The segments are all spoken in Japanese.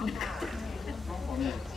Yeah.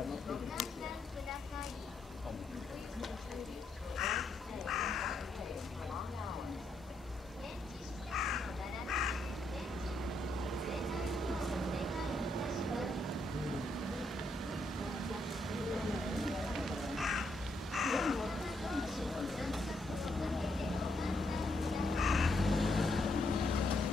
からください。